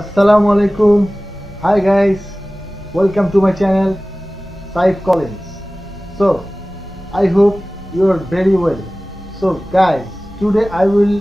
Assalamu alaikum. Hi guys, welcome to my channel Saif Collins. So, I hope you are very well. So, guys, today I will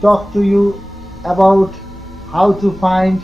talk to you about how to find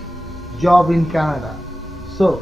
job in Canada. So,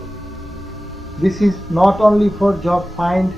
this is not only for job find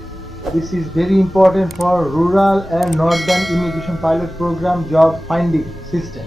this is very important for rural and northern immigration pilot program job finding system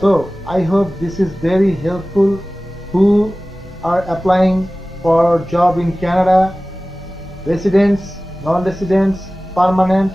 so i hope this is very helpful. Who are applying for job in canada? Residents non-residents permanent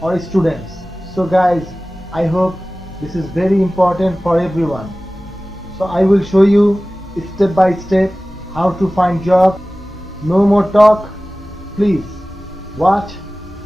or students? So guys i hope this is very important for everyone. So i will show you step by step how to find job. No more talk. Please watch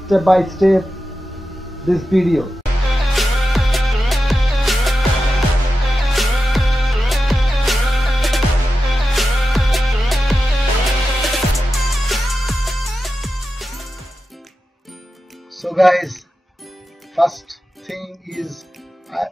step by step this video guys first thing is uh,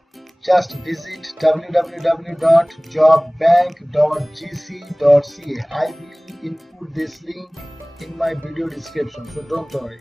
just visit www.jobbank.gc.ca i will input this link in my video description so don't worry.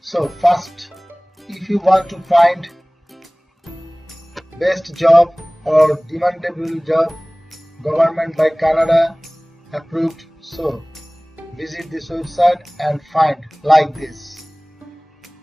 So first if you want to find best job or demandable job government by canada approved so visit this website and find like this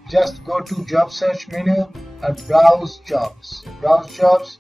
just go to job search menu and browse jobs. Browse jobs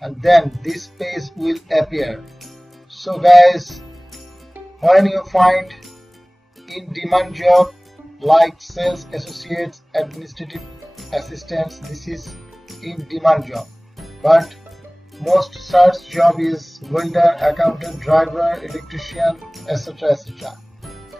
and then this page will appear. So guys when you find in demand job like sales associates administrative assistants this is in demand job. But most search job is welder accountant driver electrician etc etc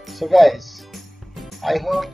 so guys i hope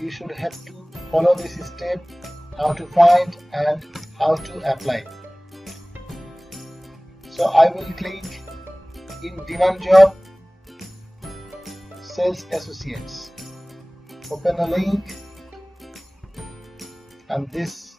you should have to follow this step how to find and how to apply. So i will click in demand job sales associates. Open a link and this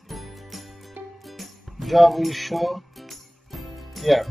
job will show here.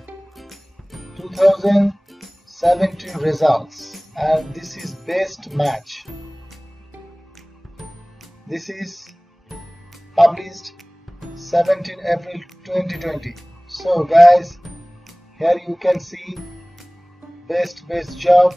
2017 results and this is best match this is published 17 April 2020 so guys here you can see best best job.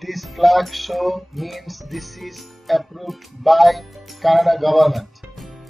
This flag show means this is approved by Canada government.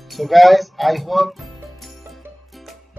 So guys I hope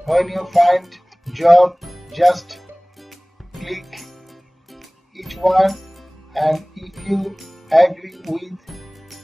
when you find job just click each one and if you agree with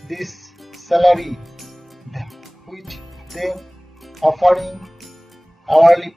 this salary which they offering hourly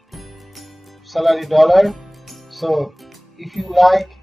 salary dollar. So if you like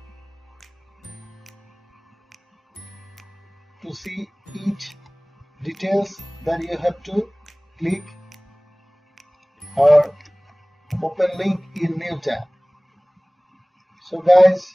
to see each details then you have to click or open link in new tab. So guys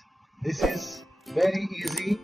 this is very easy.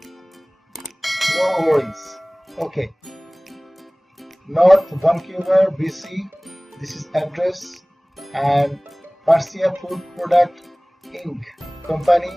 No worries. Okay north vancouver bc this is address and Parsia food product inc. company.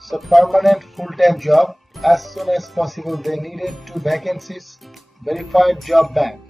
So permanent full-time job. As soon as possible they needed two vacancies verified job bank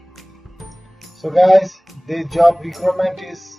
so guys the job requirement is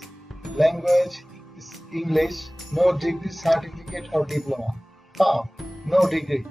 language is english no degree certificate or diploma. Wow no degree.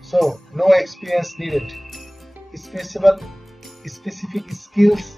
So no experience needed. Specific specific skills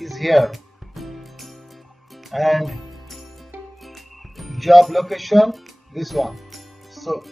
is here. And job location this one. So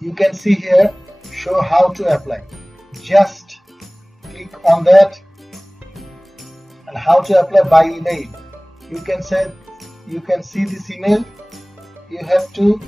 you can see here show how to apply. Just click on that and how to apply by email. You can send you can see this email. You have to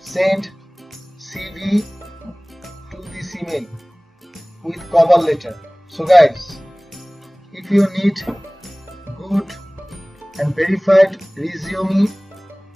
send CV to this email with cover letter so guys if you need good and verified resume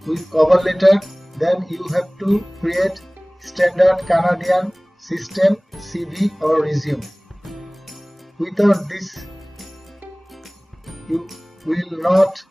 with cover letter then you have to create standard Canadian system CV or resume. Without this, you will not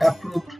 approved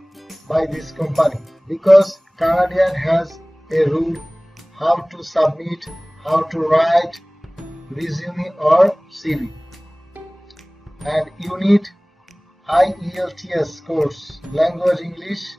by this company because Canadian has a rule how to submit, how to write resume or CV. And you need IELTS course, language English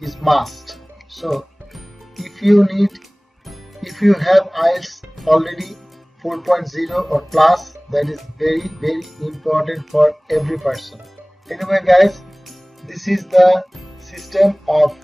is must. So if you need, if you have IELTS already 4.0 or plus, that is very very important for every person. Anyway guys, this is the system of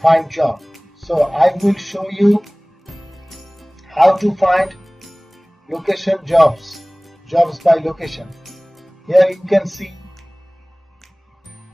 find job. So I will show you how to find location jobs, jobs by location. Here you can see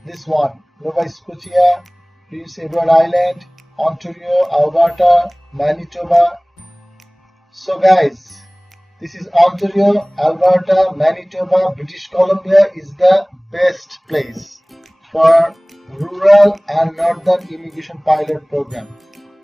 this one, Nova Scotia, Prince Edward Island, Ontario, Alberta, Manitoba. So guys, this is Ontario, Alberta, Manitoba, British Columbia is the best place for rural and northern immigration pilot program.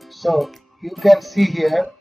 So you can see here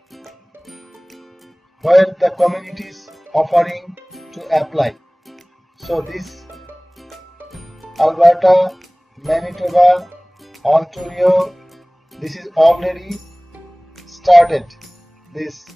where the community is offering to apply. So this Alberta, Manitoba, Ontario, this is already started this.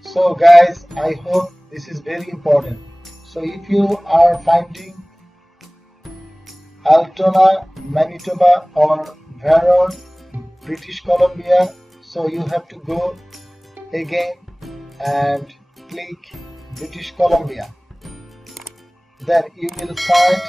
So guys, I hope this is very important. So if you are finding Altona, Manitoba or Varon, British Columbia, so you have to go again and click British Columbia. Then you will find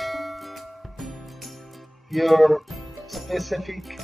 your specific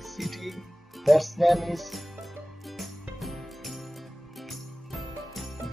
city. That's name is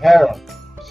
Varon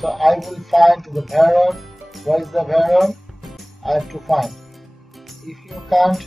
so I will find the Varon what is the Varon I have to find. If you can't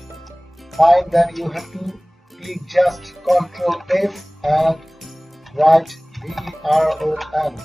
find then you have to click just Ctrl F and write V-R-O-N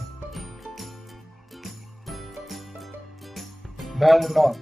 Vernon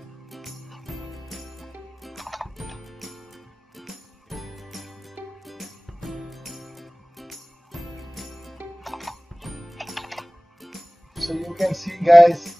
so you can see guys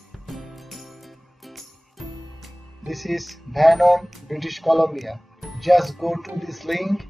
this is Vernon British Columbia. Just go to this link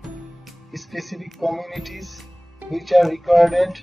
specific communities which are recorded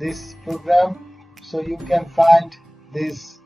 this program so you can find this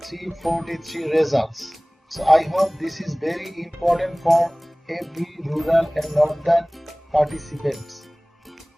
343 results. So I hope this is very important for every rural and northern participants.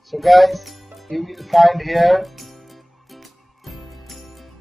So guys you will find here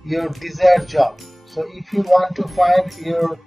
your desired job. So if you want to find your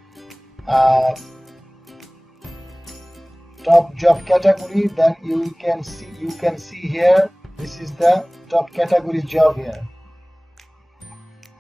uh, top job category then you can see you can see here this is the top category job here.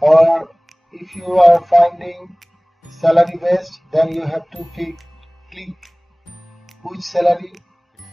Or if you are finding salary based then you have to click, click which salary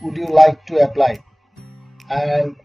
would you like to apply. And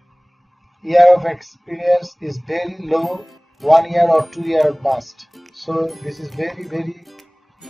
year of experience is very low one year or two year must so this is very very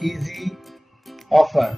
easy offer.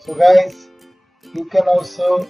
So guys you can also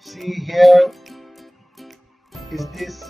see here is this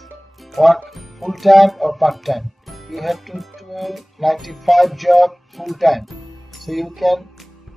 work full-time or part-time? You have to do 95 job full-time. So you can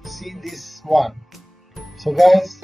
see this one. So guys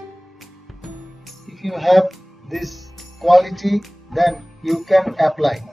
if you have this quality then you can apply.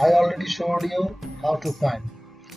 I already showed you how to find.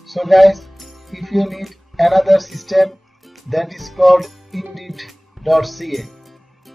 So guys, if you need another system that is called indeed.ca,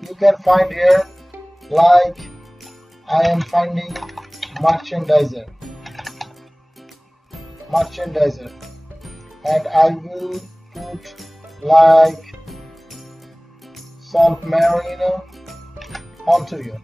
you can find here like I am finding merchandiser, merchandiser. And I will put like Salt Marino you.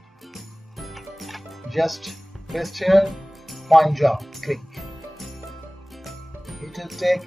Just paste here find job click it will take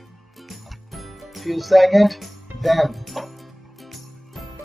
few seconds then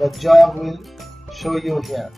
the job will show you here.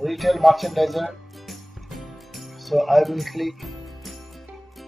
Retail merchandiser so I will click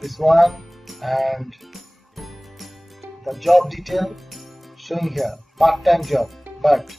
this one and the job detail showing here part-time job but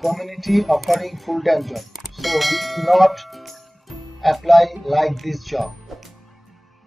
community offering full-time job so we do not apply like this job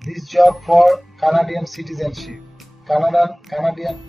this job for Canadian citizenship. Canada, Canadian.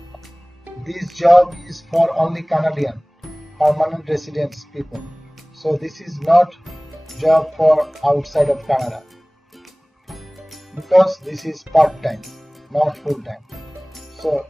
This job is for only Canadian permanent residents people. So this is not job for outside of Canada because this is part time, not full time. So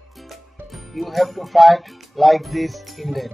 you have to find like this Indeed,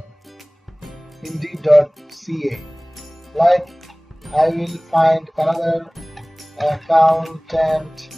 Indeed.ca. Like I will find another accountant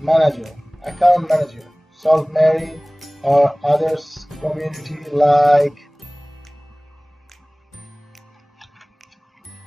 manager, account manager, Salt Mary or others community like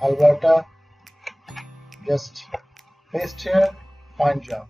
Alberta. Just paste here, find job.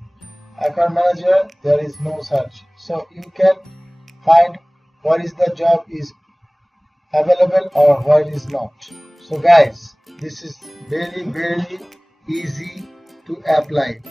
Account manager, there is no search. So you can find what is the job is available or what is not. So guys, this is very very easy to apply.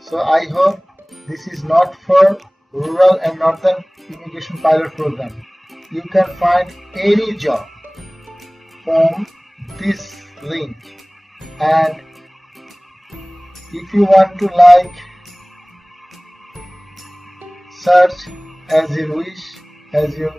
So I hope this is not for rural and northern immigration pilot program. You can find any job from this link. And if you want to like search as you wish as you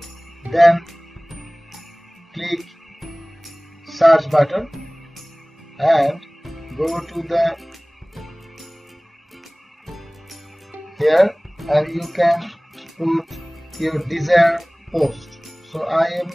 then click search button and go to the here and you can put your desired post. So I am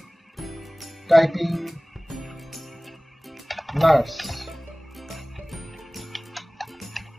typing nurse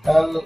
L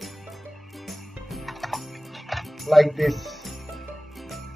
like this.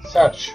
Search.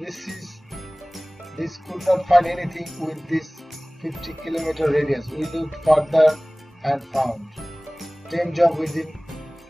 This is this could not find anything with this 50 kilometer radius. We looked further and found. 10 job within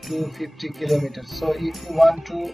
250 kilometers. So if you want to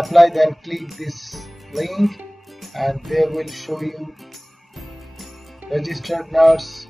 apply then click this link and they will show you registered nurse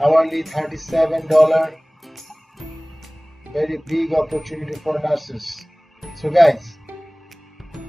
hourly 37 dollar. Very big opportunity for nurses. So guys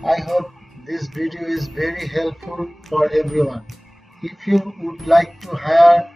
i hope this video is very helpful for everyone. If you would like to hire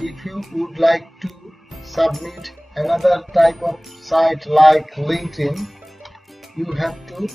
if you would like to submit another type of site like linkedin you have to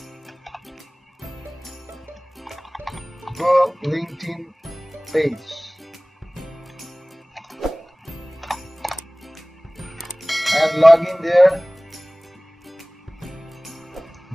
go linkedin page. And log in there.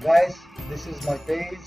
Guys this is my page.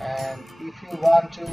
And if you want to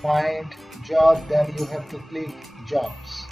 find job then you have to click jobs.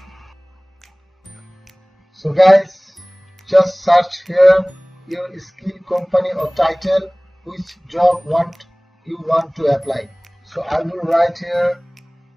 So guys just search here your skill company or title which job want you want to apply. So I will write here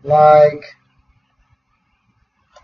like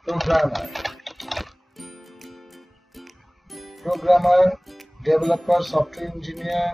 programmer. Programmer developer software engineer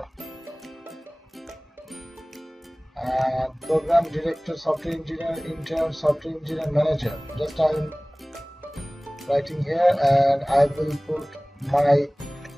and program director software engineer intern software engineer manager. Just I am writing here and I will put my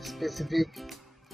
specific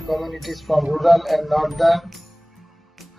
communities from rural and northern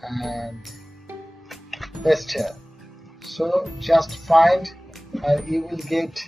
and west here. So just find and you will get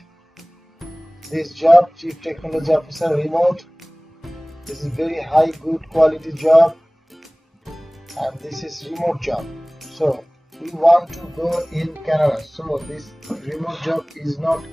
this job chief technology officer remote. This is very high good quality job and this is remote job. So we want to go in Canada. So this remote job is not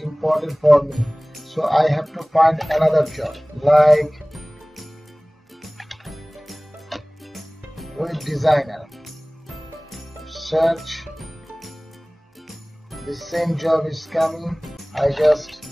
important for me so I have to find another job like web designer. Search. The same job is coming. I just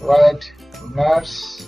write nurse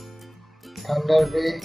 Thunder Bay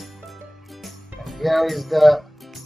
and here is the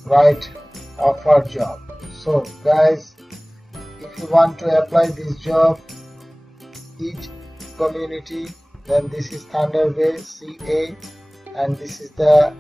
right offer job. So guys if you want to apply this job each community then this is Thunder Bay CA and this is the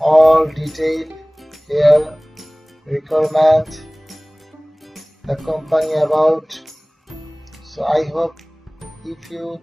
all detail here requirement the company about. So I hope if you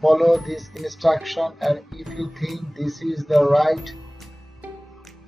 follow this instruction and if you think this is the right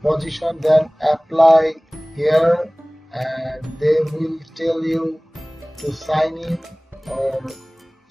position then apply here and they will tell you to sign in or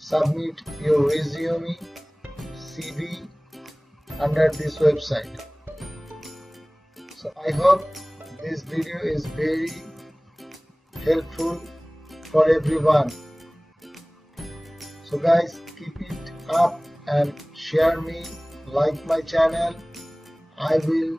submit your resume CV under this website. So I hope this video is very helpful for everyone. So guys keep it up and share me like my channel. I will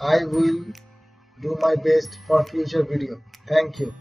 I will do my best for future video thank you